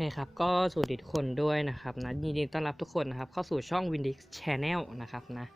เคครับ ก็สวัสดีทุกคนด้วยนะครับนะยินดีต้อนรับทุกคนนะครับ เข้าสู่ช่อง Windix Channel นะครับนะ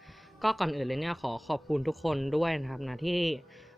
ก็ก่อนอื่นเลยเนี่ยขอขอบคุณทุกคนด้วยนะครับนะที่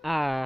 อ่า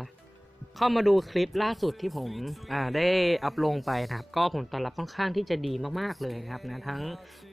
เข้ามาดูคลิปล่าสุดที่ผมอ่าได้อัพลงไปนะครับ ก็ผลตอบรับค่อนข้างที่จะดีมากๆเลยนะครับนะทั้ง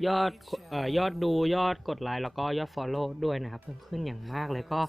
ยอดเอ่อยอดดูยอดกดไลค์แล้วก็ยอด Follow ด้วยนะครับ เพิ่มขึ้นอย่างมากเลยก็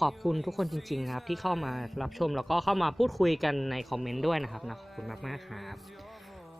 ขอบคุณทุกคนจริงๆนะครับที่เข้ามารับชมแล้วก็เข้ามาพูดคุยกันในคอมเมนต์ด้วยนะครับนะขอบคุณมากๆครับ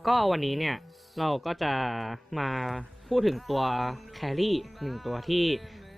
ก็วันนี้เนี่ยเราก็จะมาพูดถึงตัวแครี่หนึ่งตัวที่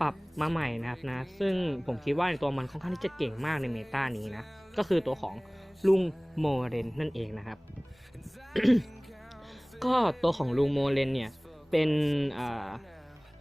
ปรับมาใหม่นะครับนะ ซึ่งผมคิดว่าในตัวมันค่อนข้างที่จะเก่งมากในเมตานี้นะ ก็คือตัวของลุงโมเรนนั่นเองนะครับ ก็ตัวของลุงโมเรนเนี่ย เป็น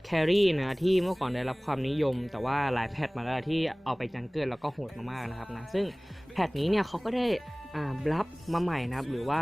แครี่นะที่เมื่อก่อนได้รับความนิยม แต่ว่าหลายแพทมาแล้วที่เอาไปจังเกิลแล้วก็โหดมากๆนะครับนะ ซึ่งแพทนี้เนี่ยเขาก็ได้อ่าบลัฟมาใหม่นะครับ หรือว่า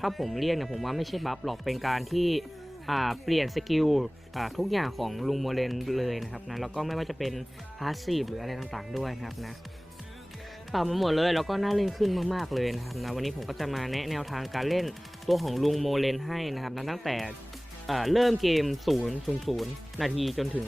ถ้าผมเรียกเนี่ยผมว่าไม่ใช่บัฟหรอกเป็นการที่เปลี่ยนสกิลทุกอย่างของลุงโมเรนเลยนะครับนะแล้วก็ไม่ว่าจะเป็นพาสซีฟหรืออะไรต่างๆด้วยนะครับนะปรับมาหมดเลยแล้วก็น่าเล่นขึ้นมากๆเลยนะครับนะวันนี้ผมก็จะมาแนะแนวทางการเล่นตัวของลุงโมเรนให้นะครับนะตั้งแต่เริ่มเกม0 0 0นาทีจนถึง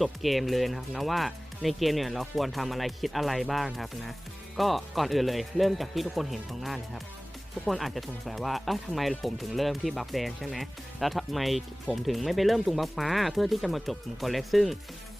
จบเกมเลยนะครับนะว่าในเกมเนี่ยเราควรทำอะไรคิดอะไรบ้างครับนะก็ก่อนอื่นเลยเริ่มจากที่ทุกคนเห็นตรงหน้าเลยครับ ทุกคนอาจจะสงสัยว่าเอ๊ะทำไมผมถึงเริ่มที่บัฟแดงใช่ไหมแล้วทำไมผมถึงไม่ไปเริ่มตรงบัฟฟ้า เพื่อที่จะมาจบมังกรเล็กซึ่ง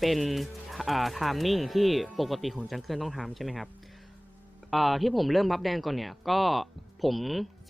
เป็นอ่าทามมิ่งที่ปกติของจังเกิลต้องทำใช่ไหมครับที่ผมเริ่มบัฟแดงก่อนเนี่ยก็ผม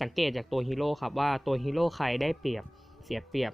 สังเกตจากตัวฮีโร่ครับว่าตัวฮีโร่ใครได้เปรียบเสียเปรียบ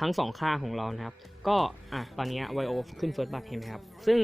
ทั้งสองข้างของเรานะครับ ก็อะตอนนี้ไวโอขึ้นเฟิร์สบัตเห็นไหมครับ ซึ่ง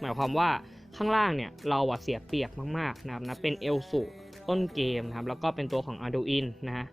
หมายความว่าข้างล่างเนี่ยเราอะเสียเปรียบมากๆนะครับนะเป็นเอลสู ต้นเกมนะครับแล้วก็เป็นตัวของ Arduin นะฮะ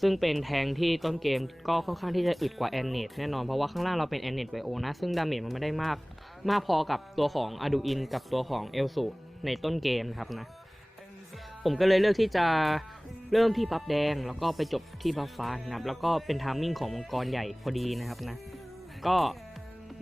ซึ่งเป็นแทงที่ต้นเกมก็ค่อนข้างที่จะอึดกว่า a n n e t แน่นอนเพราะว่าข้างล่างเราเป็น a n n e t i o นะ ซึ่งดาเมจมันไม่ได้มาก มากพอกับตัวของ Arduin กับตัวของ e l s u ในต้นเกมนะครับนะ ผมก็เลยเลือกที่จะเริ่มที่บัฟแดง แล้วก็ไปจบที่บัฟฟ้านะครับ แล้วก็เป็นทามมิ่งของมังกรใหญ่พอดีนะครับนะ ก็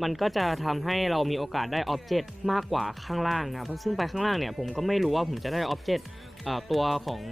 มันก็จะทำให้เรามีโอกาสได้ออบเจกต์มากกว่าข้างล่างนะ เพราะซึ่งไปข้างล่างเนี่ยผมก็ไม่รู้ว่าผมจะได้ออบเจกต์ ตัวของ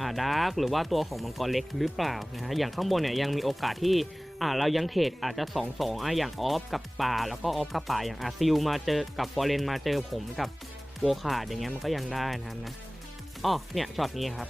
อาดาร์กหรือว่าตัวของมังกรเล็กหรือเปล่านะฮะอย่างข้างบนเนี่ยยังมีโอกาสที่อ่าเรายังเทรดอาจจะ 2 2อะอย่างออฟกับป่า แล้วก็ออฟกับป่าอย่างอาซิลมาเจอกับฟอร์เรนมาเจอผมกับโวคาดอย่างเงี้ยมันก็ยังได้นะครับนะอ๋อเนี่ยช็อตนี้ครับ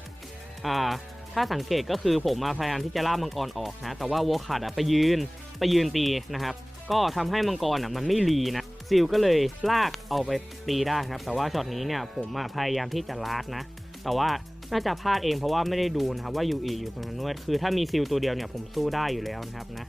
อ่าถ้าสังเกตก็คือผมมาพยายามที่จะล่ามังกรออกนะแต่ว่าโวคาดอะไปยืนไปยืนตีนะครับ ก็ทำให้มังกรอะมันไม่รีนะซิลก็เลยลากเอาไปตีได้ครับ แต่ว่าช็อตนี้เนี่ยผมพยายามที่จะลาดนะ แต่ว่าน่าจะพลาดเองเพราะว่าไม่ได้ดูนะครับว่ายูอีอยู่ตรงนั้นด้วยคือถ้ามีซิลตัวเดียวเนี่ยผมสู้ได้อยู่แล้วนะครับนะ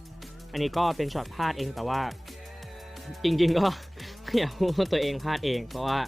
อันนี้ก็เป็นช็อตพลาดเองแต่ว่า จริง ๆ ก็ไม่อยากพูดว่าตัวเองพลาดเอง เพราะว่า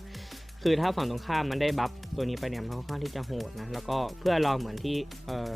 คือถ้าฝั่งตรงข้ามมันได้บัฟตัวนี้ไปเนี่ยมันค่อนข้างที่จะโหดนะแล้วก็เพื่อเราเหมือนที่เออ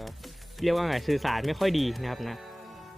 เรียกว่าไงสื่อสารไม่ค่อยดีนะครับนะ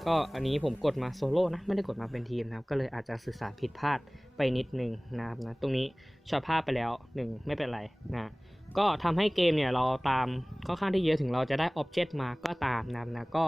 ก็อันนี้ผมกดมาโซโล่นะไม่ได้กดมาเป็นทีมนะครับ ก็เลยอาจจะสื่อสารผิดพลาดไปนิดนึงนะครับนะตรงนี้ช็อตพลาดไปแล้วหนึ่งไม่เป็นไรนะ ก็ทำให้เกมเนี่ยเราตามค่อนข้างที่เยอะถึงเราจะได้อ็อบเจกต์มาก็ตามนะครับนะก็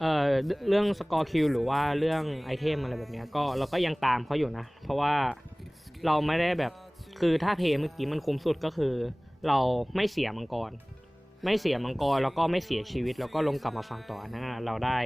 เอ่อเรื่องสกอร์คิวหรือว่าเรื่องไอเทมอะไรแบบเนี้ยก็เราก็ยังตามเขาอยู่นะ เพราะว่าเราไม่ได้แบบคือถ้าเพย์เมื่อกี้มันคุ้มสุดก็คือ เราไม่เสียมังกร ไม่เสียมังกรแล้วก็ไม่เสียชีวิต แล้วก็ลงกลับมาฟังต่อนะเราได้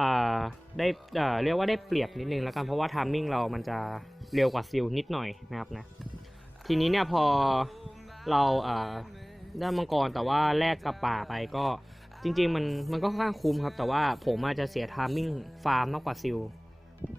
อ่าได้เอ่อเรียกว่าได้เปรียบนิดนึงแล้วกันเพราะว่าทามมิ่งเรามันจะเร็วกว่าซิลนิดหน่อยนะครับนะทีนี้เนี่ยพอ เราเอ่อได้มังกรแต่ว่าแลกกับป่าไปก็จริงๆมันมันก็ค่อนข้างคุ้มครับ แต่ว่าผมอาจจะเสียทามมิ่งฟาร์มมากกว่าซิล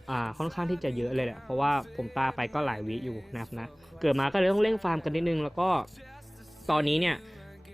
อ่าค่อนข้างที่จะเยอะเลยแหละเพราะว่าผมตาไปก็หลายวิอยู่นะครับนะเกิดมาก็เลยต้องเร่งฟาร์มกันนิดนึง แล้วก็ตอนนี้เนี่ย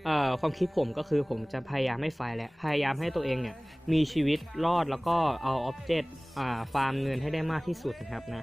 เอ่อความคิดผมก็คือผมจะพยายามไม่ไฟและพยายามให้ตัวเองเนี่ยมีชีวิตรอดแล้วก็เอาออบเจกต์อ่าฟาร์มเงินให้ได้มากที่สุดนะครับนะ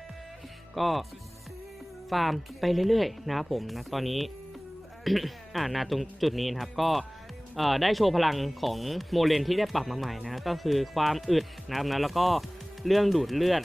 ก็ฟาร์มไปเรื่อยๆนะครับผมนะตอนนี้ อ่านาตรงจุดนี้นะครับก็ได้โชว์พลังของโมเลนที่ได้ปรับมาใหม่นะก็คือความอึดนะครับนะแล้วก็เรื่องดูดเลือด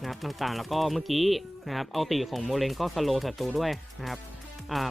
นะครับต่างๆ แล้วก็เมื่อกี้นะครับเอาตีของโมเลนก็สโลศัตรูด้วยนะครับ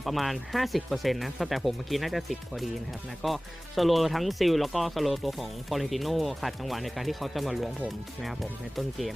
ประมาณ 50%นะแต่ผมเมื่อกี้น่าจะ 10 พอดีนะครับนะก็สโลทั้งซิลแล้วก็สโลตัวของฟอเรนติโนขาดจังหวะในการที่เขาจะมาล้วงผมนะครับผมในต้นเกม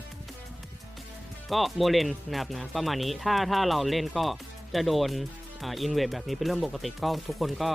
ก็โมเลนนะครับนะประมาณนี้ถ้าถ้าเราเล่นก็จะโดน อินเวดแบบนี้เป็นเรื่องปกติก็ทุกคนก็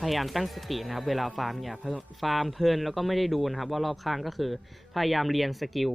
พยายามตั้งสตินะครับเวลาฟาร์มอย่าฟาร์มเพลินแล้วก็ไม่ได้ดูนะครับว่ารอบข้างก็คือพยายามเรียนสกิล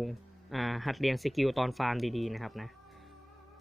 หัดเรียนสกิลตอนฟาร์มดีๆนะครับนะ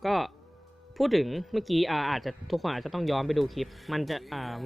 ก็พูดถึงเมื่อกี้อาจจะทุกคนอาจจะต้องย้อนไปดูคลิป มันจะ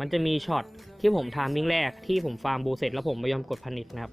มันจะมีช็อตที่ผมทามิ่งแรกที่ผมฟาร์มบูเสร็จแล้วผมไม่ยอมกดพันิชนะครับ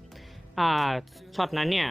ช็อตนั้นเนี่ย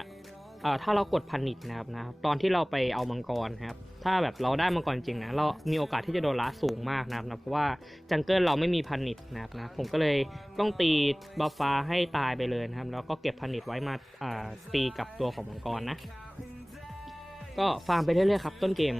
ถ้าเรากดพันิชนะครับนะตอนที่เราไปเอามังกรครับถ้าแบบเราได้มังกรจริงนะเรามีโอกาสที่จะโดนละสูงมากนะครับนะเพราะว่าจังเกิลเราไม่มีพันิชนะครับนะผมก็เลยต้องตีบัฟฟ้าให้ตายไปเลยนะครับแล้วก็เก็บพันิชไว้มาตีกับตัวของมังกรนะก็ฟาร์มไปเรื่อยๆครับต้นเกม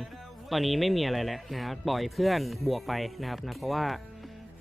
ตอนนี้ไม่มีอะไรแล้วนะครับปล่อยเพื่อนบวกไปนะครับนะเพราะว่า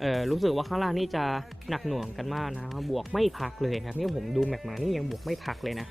เออรู้สึกว่าข้างล่างนี่จะหนักหน่วงกันมากนะครับบวกไม่พักเลยครับนี่ผมดูแมปมานี่ยังบวกไม่พักเลยนะ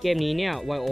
เกมนี้เนี่ย YO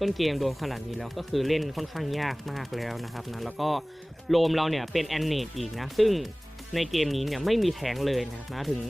ต้นเกมโดนขนาดนี้แล้วก็คือเล่นค่อนข้างยากมากแล้วนะครับนะแล้วก็โลมเราเนี่ยเป็นแอนเนตอีกนะ ซึ่งในเกมนี้เนี่ยไม่มีแทงเลยนะครับนะถึง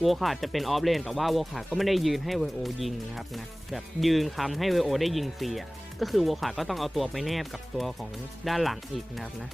โวขาดจะเป็นออฟเลนแต่ว่าโวขาดก็ไม่ได้ยืนให้ YO ยิงนะครับนะแบบยืนคำให้ YO ได้ยิงฟรีอะก็คือโวขาดก็ต้องเอาตัวไปแนบกับตัวของด้านหลังอีกนะครับนะ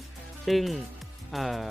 ซึ่งเอ่อ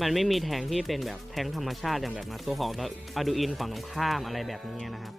มันไม่มีแทงที่เป็นแบบแทงธรรมชาติอย่างแบบนะตัวของอาดูอินฝั่งตรงข้ามอะไรแบบนี้นะครับ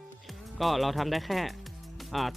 ก็เราทำได้แค่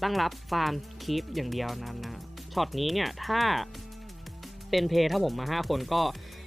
ตั้งรับฟาร์มคีปอย่างเดียวนะนะช็อตนี้เนี่ยถ้าเป็นเพย์ถ้าผมมา 5 คนก็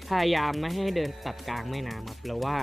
พยายามไม่ให้เดินตัดกลางแม่น้ำครับหรือว่า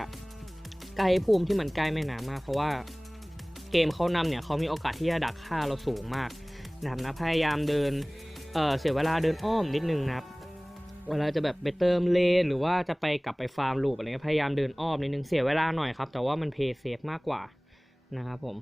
ใกล้ภูมิที่มันใกล้แม่น้ำมากเพราะว่าเกมเขานำเนี่ยเขามีโอกาสที่จะดักฆ่าเราสูงมากนะครับนะพยายามเดินเเสียเวลาเดินอ้อมนิดนึงนะครับเวลาจะแบบไปเติมเลนหรือว่าจะไปกลับไปฟาร์มลูปอะไรเงี้ยพยายามเดินอ้อมนิดนึงเสียเวลาหน่อยครับ แต่ว่ามันเพย์เซฟมากกว่านะครับผม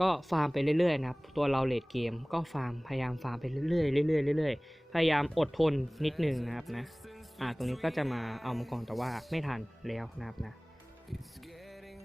ก็ฟาร์มไปเรื่อยๆนะครับ ตัวเราเลดเกมก็ฟาร์มพยายามฟาร์มไปเรื่อยๆเรื่อยๆเรื่อยๆพยายามอดทนนิดนึงนะครับนะอ่าตรงนี้ก็จะมาเอามังกรแต่ว่าไม่ทันแล้วนะครับนะ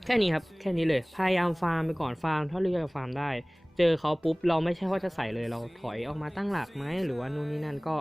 แค่นี้ครับแค่นี้เลยพยายามฟาร์มไปก่อนฟาร์มเท่าที่จะฟาร์มได้ เจอเขาปุ๊บเราไม่ใช่ว่าจะใส่เลยเราถอยออกมาตั้งหลักไหมหรือว่านู่นนี่นั่นก็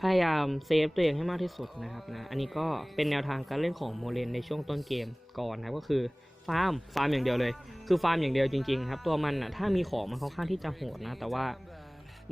พยายามเซฟตัวเองให้มากที่สุดนะครับนะอันนี้ก็เป็นแนวทางการเล่นของโมเลนในช่วงต้นเกมก่อนนะก็คือ ฟาร์มฟาร์มอย่างเดียวเลย คือฟาร์มอย่างเดียวจริงๆครับตัวมันอะถ้ามีของมันค่อนข้างที่จะโหดนะ แต่ว่า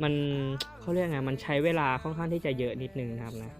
มันเขาเรียกไงมันใช้เวลาค่อนข้างที่จะเยอะนิดนึงนะครับนะ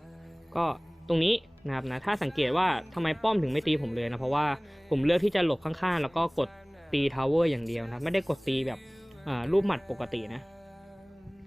ก็ตรงนี้นะครับนะถ้าสังเกตว่าทำไมป้อมถึงไม่ตีผมเลยนะเพราะว่าผมเลือกที่จะหลบข้างๆ แล้วก็กดตีทาวเวอร์อย่างเดียวนะไม่ได้กดตีแบบอ่ารูปหมัดปกตินะ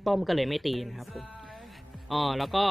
ป้อมก็เลยไม่ตีนะครับผมอ๋อแล้วก็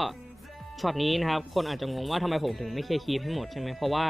ช็อตนี้นะครับ คนอาจจะงงว่าทำไมผมถึงไม่เคลียร์คีปให้หมดใช่ไหมเพราะว่า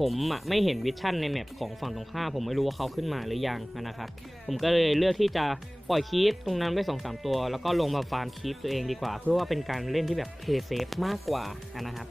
ผมอะไม่เห็นวิชั่นในแมปของฝั่งตรงข้ามผมไม่รู้ว่าเขาขึ้นมาหรือยังนะครับ ผมก็เลยเลือกที่จะปล่อยคีปตรงนั้นไว้สองสามตัว แล้วก็ลงมาฟาร์มคีปตัวเองดีกว่า เพื่อว่าเป็นการเล่นที่แบบเพย์เซฟมากกว่านะครับ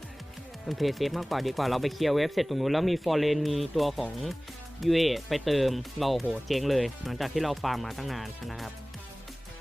มันเพย์เซฟมากกว่าดีกว่าเราไปเคลียร์เว็บเสร็จตรงนู้นแล้วมีฟอร์เรนมีตัวของ UA ไปเติมเราโหเจ๊งเลย หลังจากที่เราฟาร์มมาตั้งนานนะครับ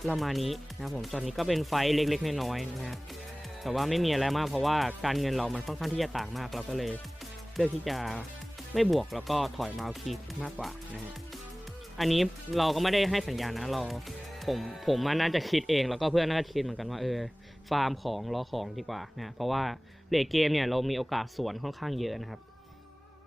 ประมาณนี้นะผมตอนนี้ก็เป็นไฟเล็กๆน้อยๆนะครับแต่ว่าไม่มีอะไรมากเพราะว่าการเงินเรามันค่อนข้างที่จะต่างมากเราก็เลย เลือกที่จะไม่บวกแล้วก็ถอยมาเอาคีปมากกว่านะฮะอันนี้เราก็ไม่ได้ให้สัญญาณนะเราผมผมมันน่าจะคิดเองแล้วก็เพื่อนน่าจะคิดเหมือนกันว่าเออฟาร์มของรอของดีกว่านะเพราะว่าเลทเกมเนี่ยเรามีโอกาสสวนค่อนข้างเยอะนะครับ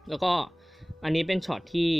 แล้วก็อันนี้เป็นช็อตที่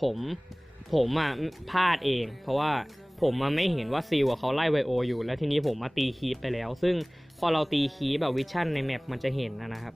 ผมผมอะพลาดเอง เพราะว่าผมมาไม่เห็นว่าซิลเขาไล่ไวโออยู่ แล้วทีนี้ผมมาตีคีปไปแล้ว ซึ่งพอเราตีคีปแบบวิชั่นในแมปมันจะเห็นนะนะครับ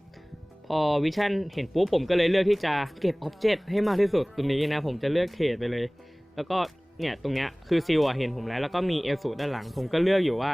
พอวิชั่นเห็นปุ๊บผมก็เลยเลือกที่จะเก็บอ็อบเจกต์ให้มากที่สุดตรงนี้นะ ผมจะเลือกเทรดไปเลย แล้วก็เนี่ยตรงเนี้ยคือซิลเห็นผมแล้ว แล้วก็มีเอลสูด้านหลัง ผมก็เลือกอยู่ว่า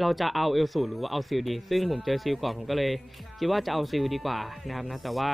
เราจะเอาเอลสูหรือว่าเอาซิลดี ซึ่งผมเจอซิลก่อนผมก็เลยคิดว่าจะเอาซิลดีกว่านะครับนะแต่ว่า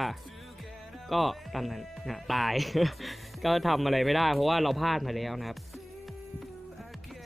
ก็ตามนั้นนะตาย ก็ทำอะไรไม่ได้ เพราะว่าเราพลาดมาแล้วนะครับ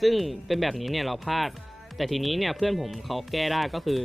ซึ่งเป็นแบบนี้เนี่ยเราพลาด แต่ทีนี้เนี่ยเพื่อนผมเขาแก้ได้ก็คือ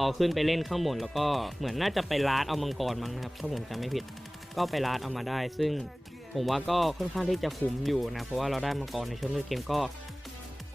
เขาขึ้นไปเล่นข้างบนแล้วก็เหมือนน่าจะไปลาดเอามังกรมั้งนะครับถ้าผมจำไม่ผิดก็ไปลาดเอามาได้ ซึ่งผมว่าก็ค่อนข้างที่จะคุ้มอยู่นะเพราะว่าเราได้มังกรในช่วงต้นเกมก็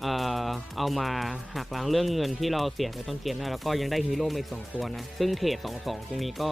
เอ่อเอามาหักล้างเรื่องเงินที่เราเสียไปต้นเกมได้แล้วก็ยังได้ฮีโร่มาอีกสองตัวนะซึ่งเทรดสองสองตรงนี้ก็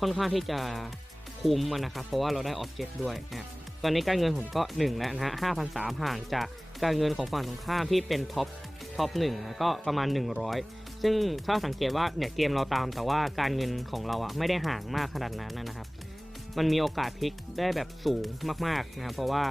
ค่อนข้างที่จะคุ้มนะครับเพราะว่าเราได้ออบเจกต์ด้วยนะตอนนี้การเงินผมก็1แล้วนะฮะห้าพันสามห่างจากการเงินของฝั่งตรงข้ามที่เป็นท็อปท็อปหนึ่งนะก็ประมาณ 100 ซึ่งถ้าสังเกตว่าเนี่ยเกมเราตามแต่ว่าการเงินของเราอะไม่ได้ห่างมากขนาดนั้นนะครับ มันมีโอกาสพลิกได้แบบสูงมากๆนะครับเพราะว่า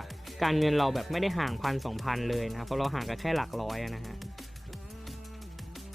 การเงินเราแบบไม่ได้ห่างพันสองพันเลยนะครับเพราะเราห่างกันแค่หลักร้อยนะฮะ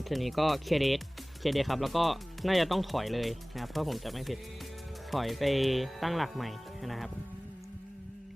ทีนี้ก็เคเดสเคเดครับแล้วก็น่าจะต้องถอยเลยนะครับเพราะผมจะไม่ผิดถอยไปตั้งหลักใหม่นะครับ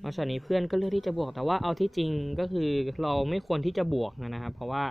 เอาช็อตนี้เพื่อนก็เลือกที่จะบวกแต่ว่าเอาที่จริงก็คือเราไม่ควรที่จะบวกนะครับ เพราะว่า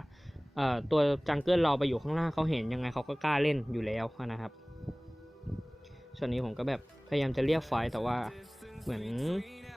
ตัวจังเกิลเราไปอยู่ข้างล่างเขาเห็นยังไงเขาก็กล้าเล่นอยู่แล้วนะครับช็อตนี้ผมก็แบบพยายามจะเรียกไฟแต่ว่าเหมือน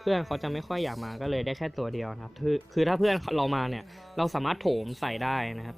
เพื่อนเขาจะไม่ค่อยอยากมาก็เลยได้แค่ตัวเดียวนะครับ คือคือถ้าเพื่อนเรามาเนี่ย เราสามารถโถมใส่ได้นะครับ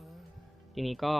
ทีนี้ก็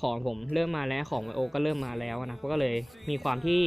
ของผมเริ่มมาแล้วของไวโอก็เริ่มมาแล้วนะก็เลยมีความที่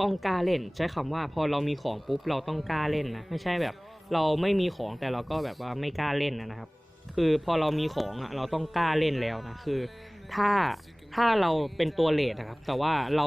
ต้องกล้าเล่น ใช้คำว่าพอเรามีของปุ๊บเราต้องกล้าเล่นนะไม่ใช่แบบ เราไม่มีของแต่เราก็แบบว่าไม่กล้าเล่นนะครับ คือพอเรามีของอะเราต้องกล้าเล่นแล้วนะคือถ้าถ้าเราเป็นตัวเลทนะครับ แต่ว่าเรา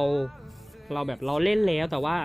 เราแบบเราเล่นแล้วแต่ว่า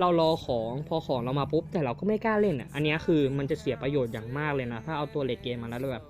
เรารอของพอของเรามาปุ๊บแต่เราก็ไม่กล้าเล่นอะอันนี้คือมันจะเสียประโยชน์อย่างมากเลยนะ ถ้าเอาตัวเลทเกมมาแล้วแบบ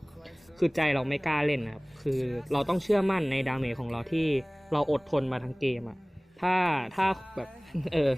คือใจเราไม่กล้าเล่นนะครับคือเราต้องเชื่อมั่นในดาเมจของเราที่เราอดทนมาทั้งเกมอะถ้าถ้าแบบเออ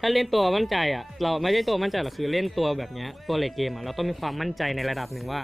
ถ้าเล่นตัวมั่นใจอะเราไม่ใช่ตัวมั่นใจหรอกคือเล่นตัวแบบเนี้ยตัวเลทเกมอะเราต้องมีความมั่นใจในระดับหนึ่งว่า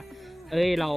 เอ้ยเรา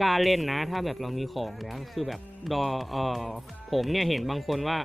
กล้าเล่นนะ ถ้าแบบเรามีของแล้วคือแบบดอเออผมเนี่ยเห็นบางคนว่า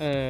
เออ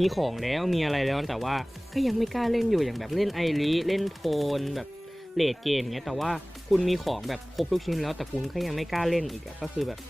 มีของแล้วมีอะไรแล้วแต่ว่าก็ยังไม่กล้าเล่นอยู่อย่างแบบเล่นไอรีเล่นโทนแบบเลดเกมเงี้ยแต่ว่าคุณมีของแบบครบทุกชิ้นแล้วแต่คุณก็ยังไม่กล้าเล่นอีกอะก็คือแบบ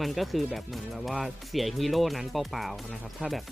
มันก็คือแบบเหมือนแบบว่าเสียฮีโร่นั้นเปล่าๆนะครับ ถ้าแบบ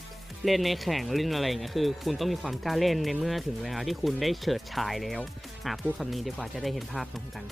เล่นในแข่งเล่นอะไรอย่างเงี้ยคือ คุณต้องมีความกล้าเล่นในเมื่อถึงเวลาที่คุณได้เฉิดฉายแล้วอ่าพูดคำนี้ดีกว่าจะได้เห็นภาพตรงกัน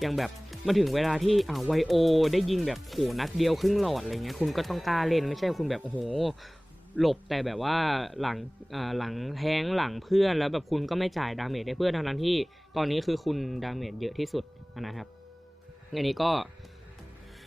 อย่างแบบมาถึงเวลาที่อ่าไวโอ ได้ยิงแบบโหนัดเดียวครึ่งหลอดอะไรเงี้ยคุณก็ต้องกล้าเล่นไม่ใช่คุณแบบโอ้โหหลบแต่แบบว่าหลังอ่าหลังแทงหลังเพื่อนแล้วแบบคุณก็ไม่จ่ายดาเมจให้เพื่อนทั้งนั้นที่ตอนนี้คือคุณดาเมจเยอะที่สุดนะครับอันนี้ก็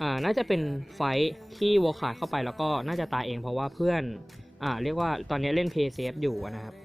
อ่าน่าจะเป็นไฟท์ที่วอลขาดเข้าไปแล้วก็น่าจะตายเองเพราะว่าเพื่อน อ่าเรียกว่าตอนนี้เล่นเพย์เซฟอยู่นะครับ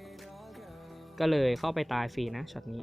ก็เลยเข้าไปตายฟรีนะช็อตนี้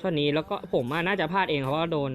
ช็อตนี้แล้วก็ผมน่าจะพลาดเองเพราะว่าโดน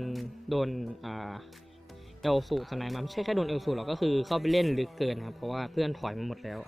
โดนอ่าเอลสูสไนมาไม่ใช่แค่โดนเอลสูหรอกก็คือเข้าไปเล่นลึกเกินครับเพราะว่าเพื่อนถอยมาหมดแล้ว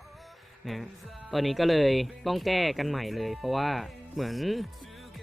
นะตอนนี้ก็เลยต้องแก้กันใหม่เลย เพราะว่าเหมือน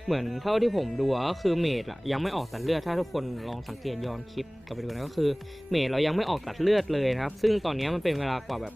เหมือนเท่าที่ผมดูก็คือเมดอะยังไม่ออกตัดเลือดถ้าทุกคนลองสังเกตย้อนคลิปกลับไปดูนะก็คือ เมดเรายังไม่ออกตัดเลือดเลยนะครับ ซึ่งตอนนี้มันเป็นเวลากว่าแบบ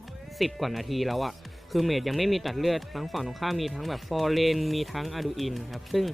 10 กว่านาทีแล้วอะคือเมดยังไม่มีตัดเลือดทั้งฝั่งตรงข้ามมีทั้งแบบฟอร์เรนมีทั้งอาดูอินครับซึ่ง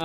อ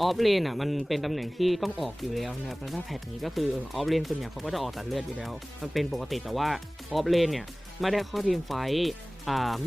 อฟเลนอะมันเป็นตำแหน่งที่ต้องออกอยู่แล้วนะครับแล้วถ้าแพทนี้ก็คือออฟเลนส่วนใหญ่เขาก็จะออกตัดเลือดอยู่แล้ว มันเป็นปกติแต่ว่าออฟเลนเนี่ยไม่ได้เข้าทีมไฟ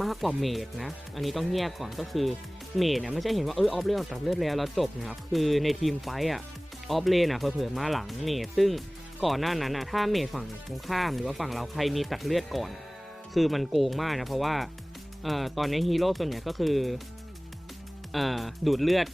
มากกว่าเมดนะ อันนี้ต้องแยกก่อนก็คือ เมดเนี่ยไม่ใช่เห็นว่าเออออฟเลนออกตัดเลือดแล้วแล้วจบนะครับคือในทีมไฟอะออฟเลนอะเผลอๆมาหลังเมดซึ่งก่อนหน้านั้นอะถ้าเมดฝั่งตรงข้ามหรือว่าฝั่งเราใครมีตัดเลือดก่อน คือมันโกงมากนะเพราะว่าเอ่อตอนนี้ฮีโร่ส่วนใหญ่ก็คือเอ่อดูดเลือด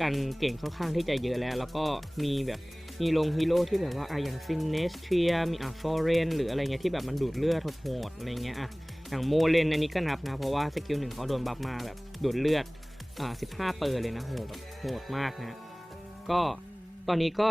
กันเก่งค่อนข้างที่จะเยอะแล้ว แล้วก็มีแบบมีลงฮีโร่ที่แบบว่าอะอย่างซินเนสเทียมีอะฟอร์เรนหรืออะไรเงี้ยที่แบบมันดูดเลือดโหดอะไรเงี้ยอะอย่างโมเลนอันนี้ก็นับนะ เพราะว่าสกิลหนึ่งเขาโดนบัฟมาแบบดูดเลือด อ่าสิบห้าเปอร์เลยนะโหแบบโหดมากนะ ก็ตอนนี้ก็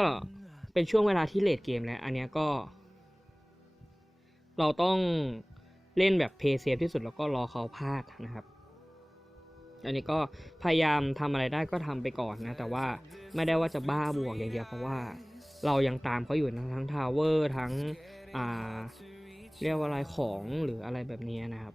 เป็นช่วงเวลาที่เลดเกมแล้ว อันเนี้ยก็ เราต้องเล่นแบบเพย์เซฟที่สุดแล้วก็รอเขาพลาดนะครับ อันนี้ก็พยายามทำอะไรได้ก็ทำไปก่อนนะ แต่ว่าไม่ได้ว่าจะบ้าบวกอย่างเดียวเพราะว่าเรายังตามเขาอยู่นะทั้งทาวเวอร์ทั้งอ่าเรียกว่าอะไรของหรืออะไรแบบนี้นะครับ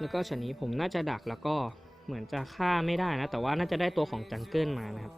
แล้วก็ชนนี้ผมน่าจะดักแล้วก็เหมือนจะฆ่าไม่ได้นะ แต่ว่าน่าจะได้ตัวของจังเกิลมานะครับ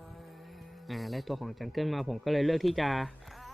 อ่าได้ตัวของจังเกิลมาผมก็เลยเลือกที่จะ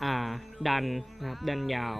อ่าดันนะครับดันยาว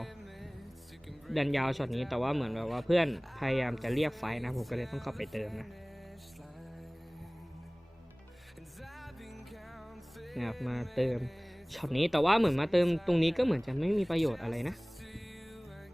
ดันยาวช็อตนี้แต่ว่าเหมือนแบบว่าเพื่อนพยายามจะเรียกไฟนะ ผมก็เลยต้องเข้าไปเติมนะนะครับมาเติมช็อตนี้แต่ว่าเหมือนมาเติมตรงนี้ก็เหมือนจะไม่มีประโยชน์อะไรนะ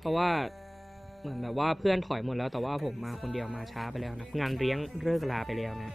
เพราะว่า เหมือนแบบว่าเพื่อนถอยหมดแล้วแต่ว่าผมมาคนเดียวมาช้าไปแล้วนะงานเลี้ยงเลิกลาไปแล้วนะ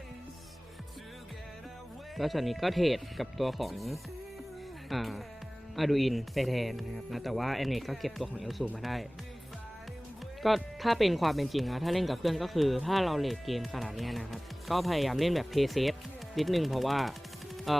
แล้วช็อตนี้ก็เทรดกับตัวของอ่าอาดูอินไปแทนนะครับนะแต่ว่าแอนเนก็เก็บตัวของเอลซูมาได้ ก็ถ้าเป็นความเป็นจริงนะถ้าเล่นกับเพื่อนก็คือ ถ้าเราเลดเกมขนาดนี้นะครับ ก็พยายามเล่นแบบเพย์เซฟนิดนึงเพราะว่า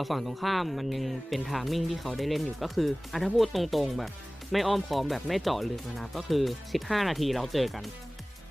ฝั่งตรงข้ามมันยังเป็นทามมิ่งที่เขาได้เล่นอยู่ก็คืออถ้าพูดตรงๆแบบ ไม่อ้อมค้อมแบบไม่เจาะลึกนะครับ ก็คือ 15 นาทีเราเจอกัน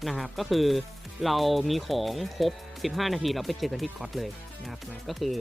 นะครับ ก็คือเรามีของครบ 15 นาทีเราไปเจอกันที่ก๊อตเลยนะครับนะก็คือ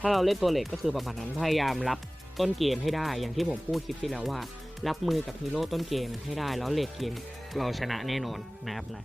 ถ้าเราเล่นตัวเล็กก็คือประมาณนั้นพยายามรับต้นเกมให้ได้ อย่างที่ผมพูดคลิปที่แล้วว่า รับมือกับฮีโร่ต้นเกมให้ได้แล้วเลดเกมเราชนะแน่นอนนะครับนะ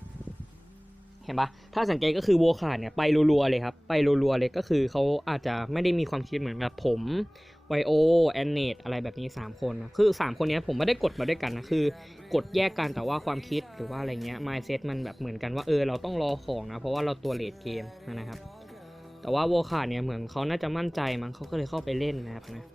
ห็นปะถ้าสังเกตก็คือโวขาดเนี่ยไปรัวๆเลยครับ ไปรัวๆเลยก็คือเขาอาจจะไม่ได้มีความคิดเหมือนแบบผมไวโอแอนเนตอะไรแบบนี้ 3 คนนะคือ 3 คนนี้ผมไม่ได้กดมาด้วยกันนะ คือกดแยกกันแต่ว่าความคิดหรือว่าอะไรเงี้ย mindset มันแบบเหมือนกันว่าเออเราต้องรอของนะ เพราะว่าเราตัวเลดเกมนะครับ แต่ว่าโวขาดเนี่ยเหมือนเขาน่าจะมั่นใจมั้งเขาก็เลยเข้าไปเล่นนะครับนะ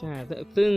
ใช่ซึ่ง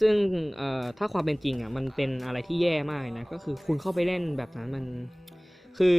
ซึ่งเอ่อถ้าความเป็นจริงอะมันเป็นอะไรที่แย่มากนะก็คือคุณเข้าไปเล่นแบบนั้นมัน คือ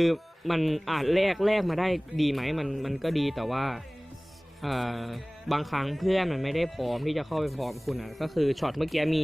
มันอาจแลกแลกมาได้ดีไหมมันมันก็ดีแต่ว่าบางครั้งเพื่อนมันไม่ได้พร้อมที่จะเข้าไปพร้อมคุณอะก็คือช็อตเมื่อกี้มี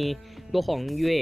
ตัวของยูเอ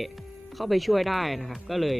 เข้าไปช่วยได้นะครับ ก็เลย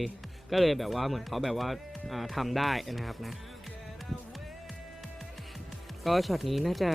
ก็เลยแบบว่าเหมือนเขาแบบว่าอ่าทำได้นะครับนะ ก็ช็อตนี้น่าจะ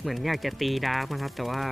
เหมือนอยากจะตีดาร์กนะครับ แต่ว่า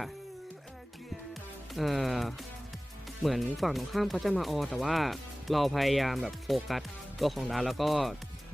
เออเหมือนฝั่งตรงข้ามเขาจะมาออแต่ว่าเราพยายามแบบโฟกัส ตัวของดาแล้วก็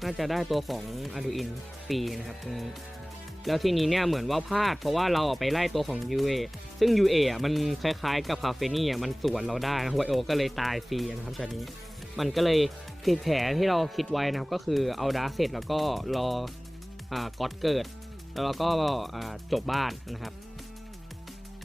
น่าจะได้ตัวของอาดูอินฟรีนะครับตรงนี้แล้วทีนี้เนี่ยเหมือนว่าพลาด เพราะว่าเราไปไล่ตัวของ UA ซึ่ง UA อะมันคล้ายๆ กับคาเฟนี่อะมันสวนเราได้นะไวโอก็เลยตายฟรีนะครับช็อตนี้ มันก็เลยผิดแผนที่เราคิดไว้นะครับก็คือเอาดาเสร็จแล้วก็รออ่าก็อดเกิด แล้วเราก็อ่าจบบ้านนะครับ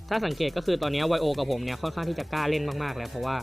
ถ้าสังเกตก็คือตอนนี้ไวโอกับผมเนี่ยค่อนข้างที่จะกล้าเล่นมากๆแล้วเพราะว่า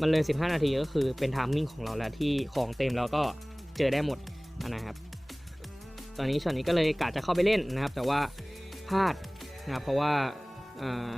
มันเลย 15 นาทีก็คือเป็นทามมิ่งของเราแล้วที่ของเต็มแล้วก็เจอได้หมดนะครับ ตอนนี้ช็อตนี้ก็เลยกะจะเข้าไปเล่นนะครับ แต่ว่าพลาดนะครับเพราะว่าา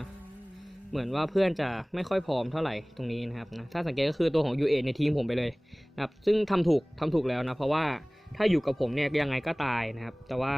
เหมือนว่าเพื่อนจะไม่ค่อยพร้อมเท่าไหร่ตรงนี้นะครับนะถ้าสังเกตก็คือตัวของ UA ในทีมผมไปเลยนะครับซึ่งทำถูกทำถูกแล้วนะเพราะว่าถ้าอยู่กับผมเนี่ยยังไงก็ตายนะครับ แต่ว่า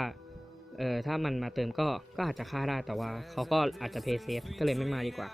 เออถ้ามันมาเติมก็ก็อาจจะฆ่าได้แต่ว่าเขาก็อาจจะเพย์เซฟก็เลยไม่มาดีกว่า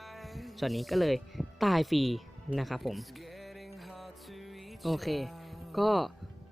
ส่วนนี้ก็เลยตายฟรี นะครับผม โอเค ก็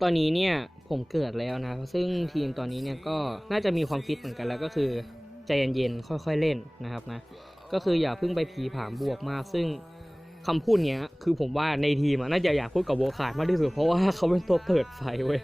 ตอนนี้เนี่ยผมเกิดแล้วนะ ซึ่งทีมตอนนี้เนี่ยก็น่าจะมีความคิดเหมือนกันแล้วก็คือใจเย็นๆค่อย ๆเล่นนะครับนะ ก็คืออย่าเพิ่งไปผีผามบวกมาก ซึ่งคำพูดเนี้ยคือผมว่าในทีมอะน่าจะอยากพูดกับโวคาดมากที่สุดเพราะว่าเขาเป็นตัวเปิดไฟเว้ย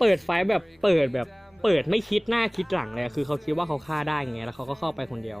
เปิดไฟแบบเปิดแบบเปิดไม่คิดหน้าคิดหลังเลย คือเขาคิดว่าเขาฆ่าได้ไงแล้วเขาก็เข้าไปคนเดียว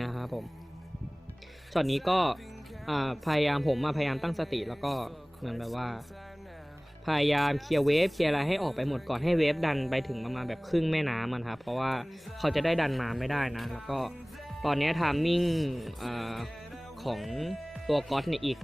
นะครับผมช็อตนี้ก็ พยายามผมมาพยายามตั้งสติแล้วก็เหมือนแบบว่า พยายามเคลียร์เวฟเคลียร์อะไรให้ออกไปหมดก่อนให้เวฟดันไปถึงประมาณแบบครึ่งแม่น้ำมันครับเพราะว่าเขาจะได้ดันมาไม่ได้นะ แล้วก็ตอนนี้ทามมิ่งอของตัวก๊อตเนี่ยอีก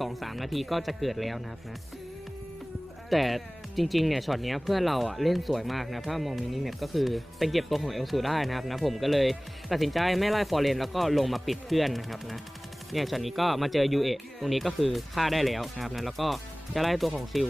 สองสามนาทีก็จะเกิดแล้วนะครับนะ แต่จริงๆเนี่ยช็อตนี้เพื่อนเราอะเล่นสวยมากนะถ้ามองมินิแมปก็คือเป็นเก็บตัวของเอลซูได้นะครับนะผมก็เลยตัดสินใจไม่ไล่ฟอร์เรนแล้วก็ลงมาปิดเพื่อนนะครับนะ เนี่ยช็อตนี้ก็มาเจอ u ูเตรงนี้ก็คือฆ่าได้แล้วนะครับนะแล้วก็จะไล่ตัวของซิล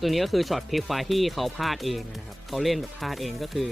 ตัวนี้ก็คือช็อตพลิกไฟที่เขาพลาดเองนะครับเขาเล่นแบบพลาดเองก็คือ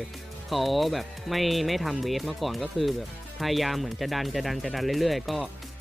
เขาแบบไม่ไม่ทำเวทมาก่อนก็คือแบบพยายามเหมือนจะดันจะดันจะดันเรื่อยๆ ก็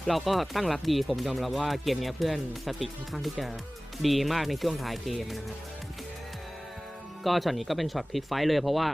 เราก็ตั้งรับดีผมยอมรับว่าเกมเนี้ยเพื่อนสติค่อนข้างที่จะดีมากในช่วงท้ายเกมนะครับก็ช็อตนี้ก็เป็นช็อตพลิกไฟเลยเพราะว่า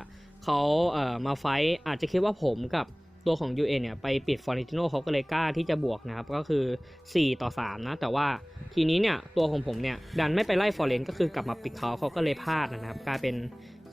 เขาเอ่อมาไฟอาจจะคิดว่าผมกับ ตัวของ u ูเนี่ยไปปิดฟอร์นิติโนเขาก็เลยกล้าที่จะบวกนะครับ ก็คือ 4 ต่อ 3 นะ แต่ว่าทีนี้เนี่ยตัวของผมเนี่ยดันไม่ไปไล่ฟอร์เรนก็คือกลับมาปิดเขาเขาก็เลยพลาดนะครับ กลายเป็น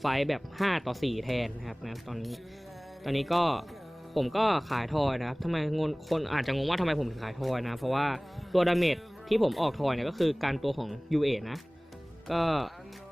ไฟแบบ 5 ต่อ 4 แทนนะครับนะตอนนี้ ตอนนี้ก็ผมก็ขายทอยนะครับทำไมงนคนอาจจะงงว่าทำไมผมถึงขายทอยนะ เพราะว่าตัวดาเมจที่ผมออกทอยเนี่ยก็คือการตัวของ u ูนะ ก็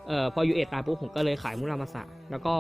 เอ่อพอ u ูตายปุ๊บผมก็เลยขายมุรามาสะแล้วก็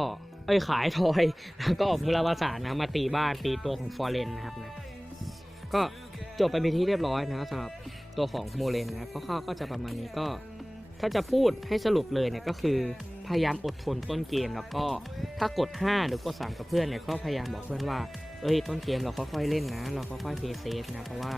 เอ้ยขายทอยแล้วก็ออกมุรามาสะนะมาตีบ้านตีตัวของฟอร์เรนนะครับนะก็จบไปเป็นที่เรียบร้อยนะสำหรับตัวของโมเลนนะครับคร่าวๆก็จะประมาณนี้ก็ ถ้าจะพูดให้สรุปเลยเนี่ยก็คือพยายามอดทนต้นเกมแล้วก็ถ้ากด 5 หรือกด 3 กับเพื่อนเนี่ยก็พยายามบอกเพื่อนว่า เอ้ยต้นเกมเราค่อยๆเล่นนะ เราค่อยๆเพย์เซฟนะเพราะว่า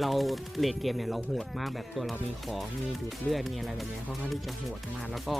เราเลดเกมเนี่ยเราโหดมากแบบตัวเรามีของมีดูดเลือดมีอะไรแบบนี้ค่อนข้างที่จะโหดมาก แล้วก็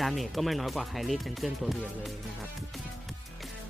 ดาเมจก็ไม่น้อยกว่าไฮรีจันเกิลตัวอื่นเลยนะครับ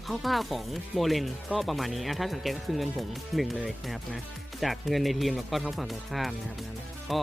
ค่าวๆของโมเลนก็ประมาณนี้อะถ้าสังเกตก็คือเงินผมหนึ่งเลยนะครับนะจากเงินในทีมแล้วก็ทั้งฝั่งตรงข้ามนะครับนะก็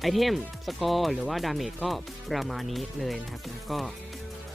ไอเทมสกอร์หรือว่าดาเมจก็ประมาณนี้เลยนะครับนะก็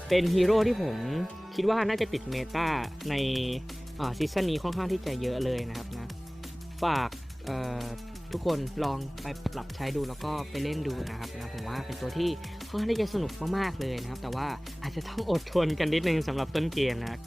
เป็นฮีโร่ที่ผมคิดว่าน่าจะติดเมตาในซีซั่นนี้ค่อนข้างที่จะเยอะเลยนะครับนะฝาก ทุกคนลองไปปรับใช้ดูแล้วก็ไปเล่นดูนะครับนะผมว่าเป็นตัวที่ค่อนข้างที่จะสนุกมากๆเลยนะครับ แต่ว่าอาจจะต้องอดทนกันนิดนึงสำหรับต้นเกมนะ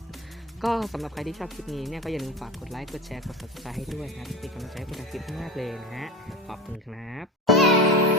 ก็สำหรับใครที่ชอบคลิปนี้เนี่ยก็อย่าลืมฝากกดไลค์กดแชร์กด subscribe ให้ด้วยนะครับเป็นกำลังใจให้คุณทำคลิปมากเลยนะฮะขอบคุณครับ